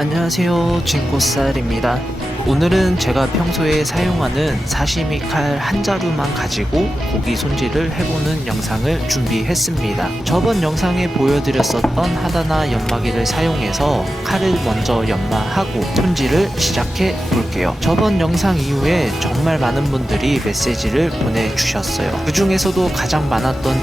안녕하세요. 진코쌀입니다 오늘은 제가 평소에 사용하는 사시미 칼 한 자루만 가지고 고기 손질을 해보는 영상을 준비했습니다. 저번 영상에 보여드렸었던 하다나 연마기를 사용해서 칼을 먼저 연마하고 손질을 시작해 볼게요. 저번 영상 이후에 정말 많은 분들이 메시지를 보내주셨어요. 그 중에서도 가장 많았던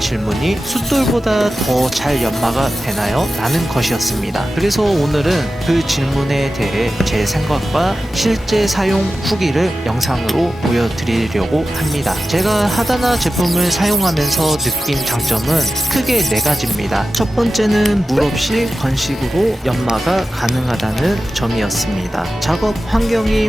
질문이 숫돌보다 더 잘 연마가 되나요? 라는 것이었습니다. 그래서 오늘은 그 질문에 대해 제 생각과 실제 사용 후기를 영상으로 보여드리려고 합니다. 제가 하다나 제품을 사용하면서 느낀 장점은 크게 네 가지입니다. 첫 번째는 물 없이 건식으로 연마가 가능하다는 점이었습니다. 작업 환경이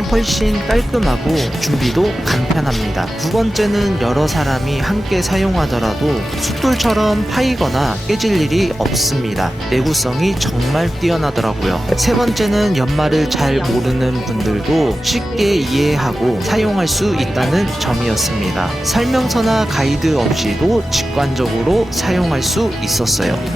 훨씬 깔끔하고 준비도 간편합니다. 두 번째는 여러 사람이 함께 사용하더라도 숫돌처럼 파이거나 깨질 일이 없습니다. 내구성이 정말 뛰어나더라고요. 세 번째는 연마를 잘 모르는 분들도 쉽게 이해하고 사용할 수 있다는 점이었습니다. 설명서나 가이드 없이도 직관적으로 사용할 수 있었어요.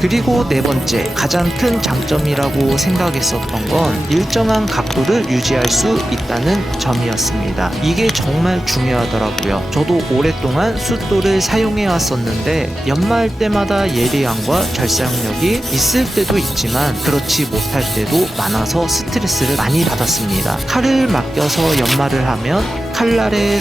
그리고 네 번째, 가장 큰 장점이라고 생각했었던 건 일정한 각도를 유지할 수 있다는 점이었습니다. 이게 정말 중요하더라고요. 저도 오랫동안 숫돌을 사용해 왔었는데 연마할 때마다 예리함과 절삭력이 있을 때도 있지만 그렇지 못할 때도 많아서 스트레스를 많이 받았습니다. 칼을 맡겨서 연마를 하면 칼날의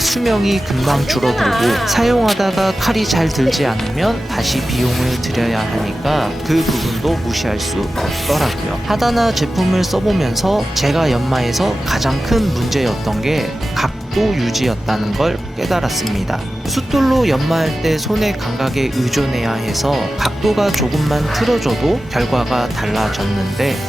수명이 금방 줄어들고 사용하다가 칼이 잘 들지 않으면 다시 비용을 들여야 하니까 그 부분도 무시할 수 없더라고요. 하다나 제품을 써보면서 제가 연마에서 가장 큰 문제였던 게 각도 유지였다는 걸 깨달았습니다. 숫돌로 연마할 때 손의 감각에 의존해야 해서 각도가 조금만 틀어져도 결과가 달라졌는데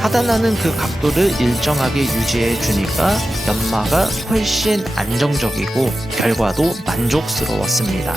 하다나는 그 각도를 일정하게 유지해 주니까 연마가 훨씬 안정적이고 결과도 만족스러웠습니다.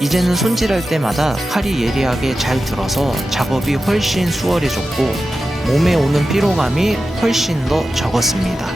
이제는 손질할 때마다 칼이 예리하게 잘 들어서 작업이 훨씬 수월해졌고 몸에 오는 피로감이 훨씬 더 적었습니다.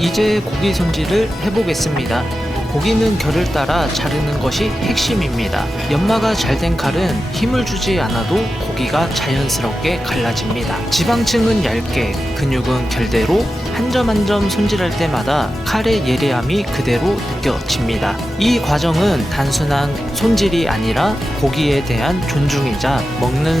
이제 고기 손질을 해보겠습니다. 고기는 결을 따라 자르는 것이 핵심입니다. 연마가 잘 된 칼은 힘을 주지 않아도 고기가 자연스럽게 갈라집니다. 지방층은 얇게, 근육은 결대로 한 점 한 점 손질할 때마다 칼의 예리함이 그대로 느껴집니다. 이 과정은 단순한 손질이 아니라 고기에 대한 존중이자 먹는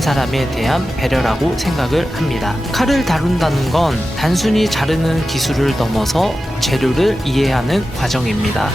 사람에 대한 배려라고 생각을 합니다. 칼을 다룬다는 건 단순히 자르는 기술을 넘어서 재료를 이해하는 과정입니다.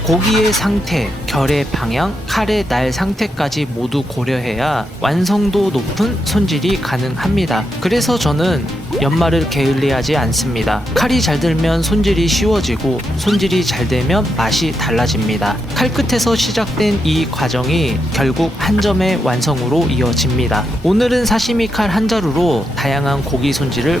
고기의 상태, 결의 방향, 칼의 날 상태까지 모두 고려해야 완성도 높은 손질이 가능합니다. 그래서 저는 연마를 게을리하지 않습니다. 칼이 잘 들면 손질이 쉬워지고 손질이 잘 되면 맛이 달라집니다. 칼끝에서 시작된 이 과정이 결국 한 점의 완성으로 이어집니다. 오늘은 사시미 칼 한 자루로 다양한 고기 손질을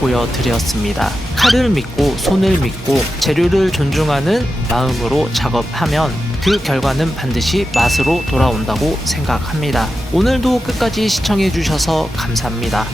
보여드렸습니다. 칼을 믿고 손을 믿고 재료를 존중하는 마음으로 작업하면 그 결과는 반드시 맛으로 돌아온다고 생각합니다. 오늘도 끝까지 시청해주셔서 감사합니다.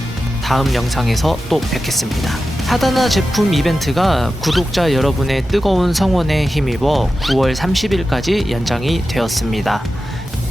다음 영상에서 또 뵙겠습니다. 하다나 제품 이벤트가 구독자 여러분의 뜨거운 성원에 힘입어 9월 30일까지 연장이 되었습니다.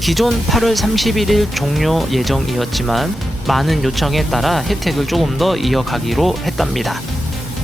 기존 8월 31일 종료 예정이었지만 많은 요청에 따라 혜택을 조금 더 이어가기로 했답니다.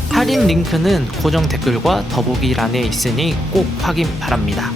할인 링크는 고정 댓글과 더보기란에 있으니 꼭 확인 바랍니다.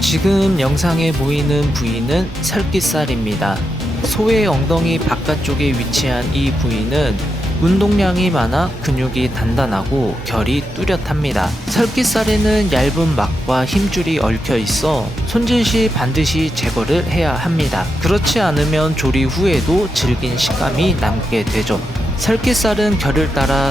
지금 영상에 보이는 부위는 설깃살입니다. 소의 엉덩이 바깥쪽에 위치한 이 부위는 운동량이 많아 근육이 단단하고 결이 뚜렷합니다. 설깃살에는 얇은 막과 힘줄이 얽혀 있어 손질 시 반드시 제거를 해야 합니다. 그렇지 않으면 조리 후에도 질긴 식감이 남게 되죠. 설깃살은 결을 따라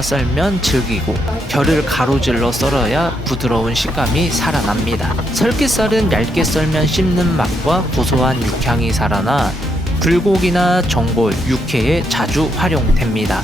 썰면 질기고 결을 가로질러 썰어야 부드러운 식감이 살아납니다. 설깃살은 얇게 썰면 씹는 맛과 고소한 육향이 살아나 불고기나 전골, 육회에 자주 활용됩니다.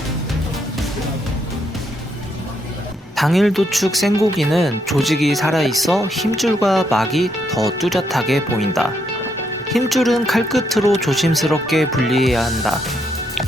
당일 도축 생고기는 조직이 살아있어 힘줄과 막이 더 뚜렷하게 보인다. 힘줄은 칼끝으로 조심스럽게 분리해야 한다.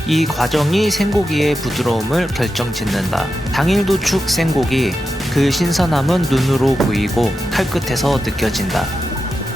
이 과정이 생고기의 부드러움을 결정짓는다. 당일 도축 생고기, 그 신선함은 눈으로 보이고 칼끝에서 느껴진다.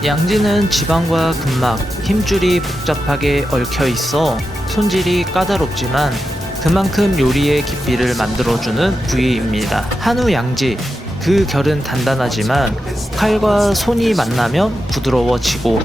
양지는 지방과 근막, 힘줄이 복잡하게 얽혀 있어 손질이 까다롭지만 그만큼 요리의 깊이를 만들어주는 부위입니다. 한우 양지 그 결은 단단하지만 칼과 손이 만나면 부드러워지고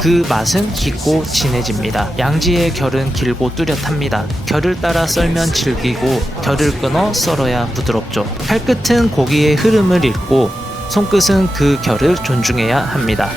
그 맛은 깊고 진해집니다. 양지의 결은 길고 뚜렷합니다. 결을 따라 썰면 질기고 결을 끊어 썰어야 부드럽죠. 칼끝은 고기의 흐름을 읽고 손끝은 그 결을 존중해야 합니다.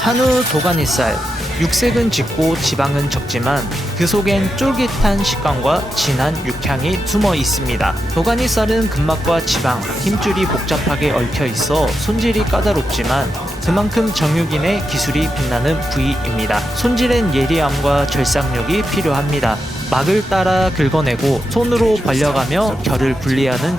한우 도가니살 육색은 짙고 지방은 적지만 그 속엔 쫄깃한 식감과 진한 육향이 숨어 있습니다. 도가니살은 근막과 지방, 힘줄이 복잡하게 얽혀 있어 손질이 까다롭지만 그만큼 정육인의 기술이 빛나는 부위입니다. 손질엔 예리함과 절삭력이 필요합니다. 막을 따라 긁어내고 손으로 벌려가며 결을 분리하는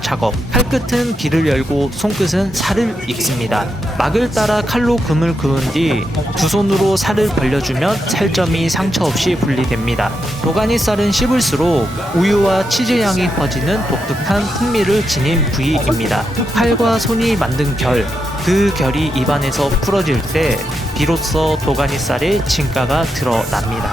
작업. 칼끝은 귀를 열고 손끝은 살을 익습니다. 막을 따라 칼로 금을 그은 뒤 두 손으로 살을 벌려주면 살점이 상처 없이 분리됩니다. 도가니살은 씹을수록 우유와 치즈 향이 퍼지는 독특한 풍미를 지닌 부위입니다. 칼과 손이 만든 결, 그 결이 입안에서 풀어질 때 비로소 도가니살의 진가가 드러납니다.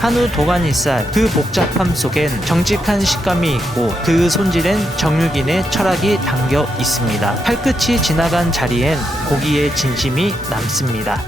한우 도가니살 그 복잡함 속엔 정직한 식감이 있고 그 손질엔 정육인의 철학이 담겨 있습니다. 칼끝이 지나간 자리엔 고기의 진심이 남습니다.